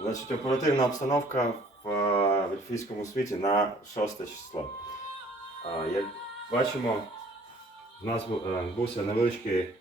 Значить, оперативна обстановка в е, Ельфійському світі на 6 число. Як бачимо, в нас е, відбувся невеличкий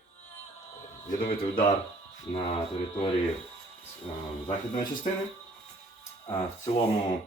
ядовитий удар на території е, західної частини. В цілому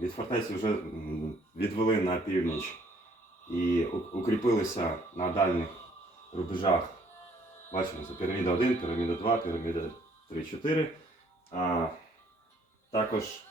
від фортеці вже відвели на північ і укріпилися на дальніх рубежах. Бачимо, це піраміда 1, піраміда 2, піраміда 3, 4. А, також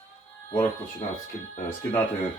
ворог починав е, скидати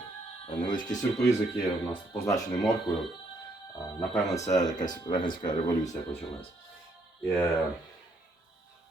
невеличкі сюрпризи, які у нас позначені морквою. А, напевно, це якась веганська революція почалась. Е,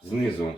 знизу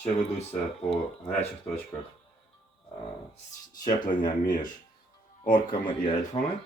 ще ведуться по гарячих точках е, щеплення між орками і ельфами.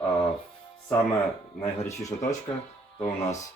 А, саме найгарячіша точка то у нас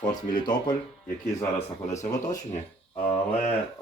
форт Мілітополь, який зараз знаходиться в оточенні, але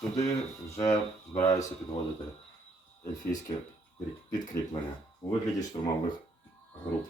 туди вже збираються підводити ельфійське підкріплення у вигляді штурмових груп.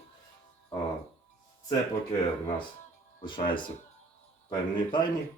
Це поки в нас лишається в певній тайні,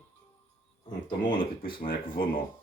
тому воно підписано як воно.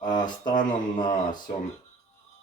А станом на 7,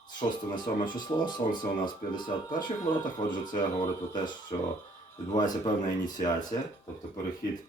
6 на 7 число сонце у нас в 51 воротах, отже, це говорить про те, що відбувається певна ініціація, тобто перехід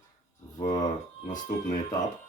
в наступний етап.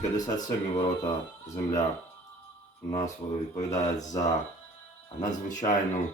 57 ворота земля у нас відповідають за надзвичайну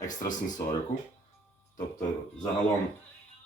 екстрасенсорику. Тобто, загалом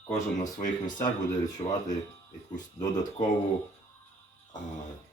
кожен на своїх місцях буде відчувати якусь додаткову е,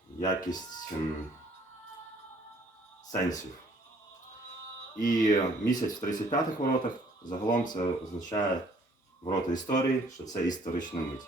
якість ем, сенсів. І місяць в 35-х воротах загалом це означає ворота історії, що це історична мить,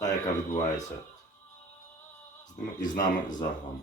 та, яка відбувається з ними і з нами загалом.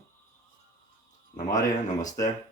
Намарія, намасте,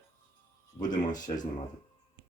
будемо ще знімати.